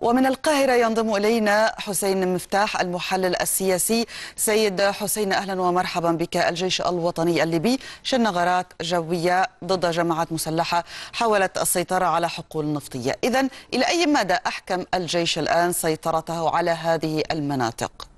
ومن القاهرة ينضم إلينا حسين مفتاح المحلل السياسي. سيد حسين أهلا ومرحبا بك الجيش الوطني الليبي. شن غارات جوية ضد جماعات مسلحة حاولت السيطرة على حقول نفطية. إذا إلى أي مدى أحكم الجيش الآن سيطرته على هذه المناطق؟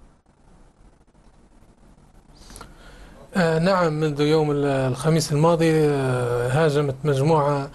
آه نعم منذ يوم الخميس الماضي آه هاجمت مجموعة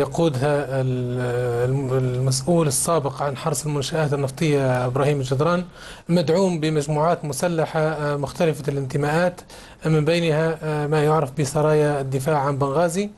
يقودها المسؤول السابق عن حرس المنشآت النفطية إبراهيم الجدران مدعوم بمجموعات مسلحة آه مختلفة الانتماءات من بينها آه ما يعرف بسرايا الدفاع عن بنغازي.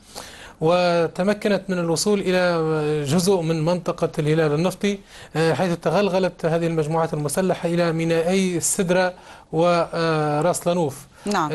وتمكنت من الوصول إلى جزء من منطقة الهلال النفطي حيث تغلغلت هذه المجموعات المسلحة إلى مينائي السدرة وراس لانوف نعم.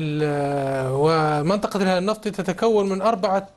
ومنطقة الهلال النفطي تتكون من أربعة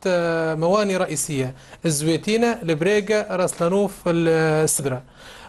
مواني رئيسية الزويتينة البريقة راس لانوف السدرة.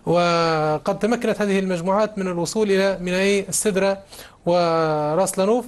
وقد تمكنت هذه المجموعات من الوصول إلى مينائي السدرة وراس لانوف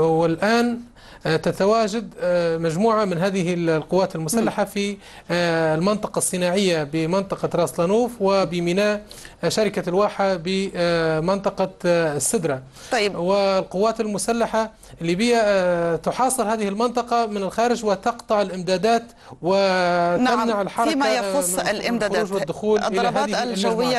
والآن تتواجد مجموعة من هذه القوات المسلحة في المنطقة الصناعية بمنطقة راس لانوف وبميناء شركة الواحة بمنطقة السدرة. طيب. والقوات المسلحة الليبية تحاصر هذه المنطقة من الخارج وتقطع الإمدادات وتمنع نعم. الحركة فيما يخص الإمدادات والدخول الضربات الجوية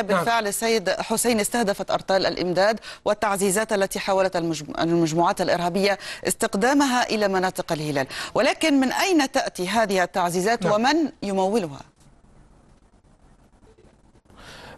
بالفعل نعم. سيد حسين استهدفت أرطال الإمداد والتعزيزات التي حاولت المجموعات الإرهابية استقدامها إلى مناطق الهلال ولكن من أين تأتي هذه التعزيزات نعم. ومن يمولها؟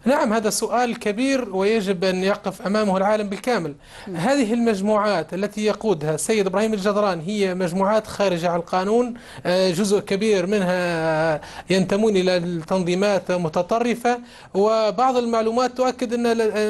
نعم هذا سؤال كبير ويجب أن يقف أمامه العالم بالكامل. م. هذه المجموعات التي يقودها السيد إبراهيم الجدران هي مجموعات خارجة عن القانون. جزء كبير منها ينتمون إلى التنظيمات متطرفة. وبعض المعلومات تؤكد أن,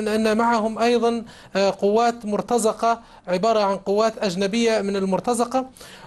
أن معهم أيضا قوات مرتزقة عبارة عن قوات أجنبية من المرتزقة.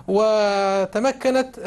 وتمكنت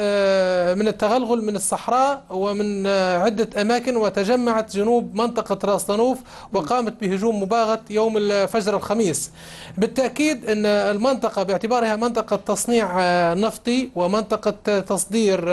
من التغلغل من الصحراء ومن عدة أماكن وتجمعت جنوب منطقة رأس طنوف وقامت بهجوم مباغت يوم الفجر الخميس. بالتأكيد أن المنطقة باعتبارها منطقة تصنيع نفطي ومنطقة تصدير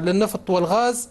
للنفط والغاز.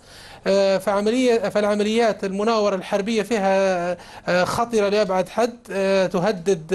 فعملية فالعمليات المناورة الحربية فيها خطرة لأبعد حد تهدد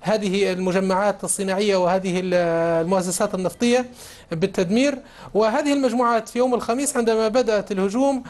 هذه المجمعات الصناعية وهذه المؤسسات النفطية بالتدمير. وهذه المجموعات في يوم الخميس عندما بدأت الهجوم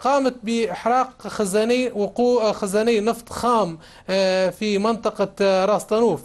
قامت بإحراق خزاني وقوع خزاني نفط خام في منطقة راس طنوف.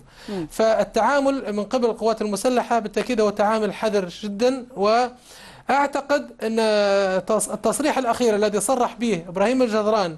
فالتعامل من قبل القوات المسلحة بالتأكيد هو تعامل حذر جدا و أعتقد أن التصريح الأخير الذي صرح به إبراهيم الجدران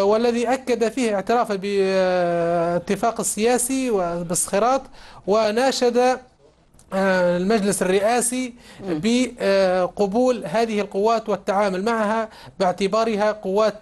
والذي أكد فيه اعترافه بالاتفاق السياسي وبالصخيرات وناشد المجلس الرئاسي بقبول هذه القوات والتعامل معها باعتبارها قوات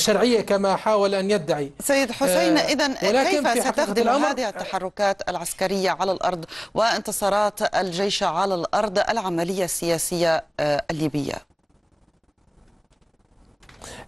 شرعية كما حاول أن يدعي. سيد حسين إذن كيف ستخدم هذه التحركات العسكرية على الأرض وانتصارات الجيش على الأرض العملية السياسية الليبية؟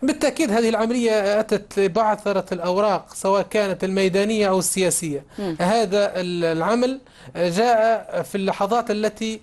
بالتأكيد هذه العملية أتت لبعثرة الأوراق سواء كانت الميدانية أو السياسية. م. هذا العمل جاء في اللحظات التي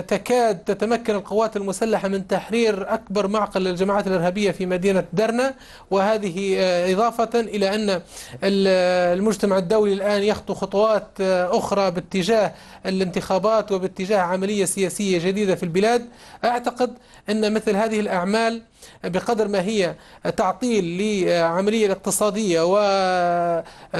تكاد تتمكن القوات المسلحة من تحرير أكبر معقل للجماعات الإرهابية في مدينة درنا. وهذه إضافة إلى أن المجتمع الدولي الآن يخطو خطوات أخرى باتجاه الانتخابات وباتجاه عملية سياسية جديدة في البلاد. أعتقد أن مثل هذه الأعمال بقدر ما هي تعطيل لعملية الاقتصادية و,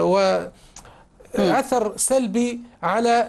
و أثر سلبي على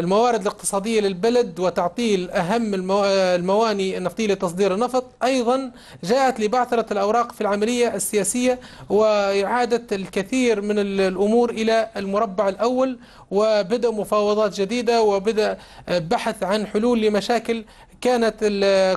الموارد الاقتصادية للبلد وتعطيل أهم المواني النفطية لتصدير النفط. أيضا جاءت لبعثرة الأوراق في العملية السياسية وإعادة الكثير من الأمور إلى المربع الأول وبدأ مفاوضات جديدة وبدأ بحث عن حلول لمشاكل كانت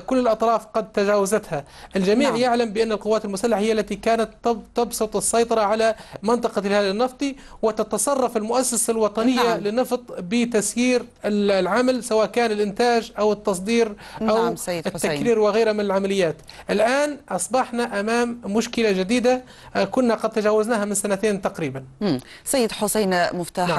كل الأطراف قد تجاوزتها. الجميع نعم. يعلم بأن القوات المسلحة هي التي كانت تبسط السيطرة على منطقة الهلال النفطي وتتصرف المؤسسة الوطنية نعم. للنفط بتسيير العمل سواء كان الإنتاج أو التصدير أو نعم سيد التكرير وغيرها من العمليات الآن أصبحنا أمام مشكلة جديدة كنا قد تجاوزناها من سنتين تقريبا مم. سيد حسين مفتاح نعم.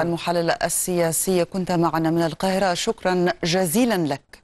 المحلل السياسي كنت معنا من القاهرة شكرا جزيلا لك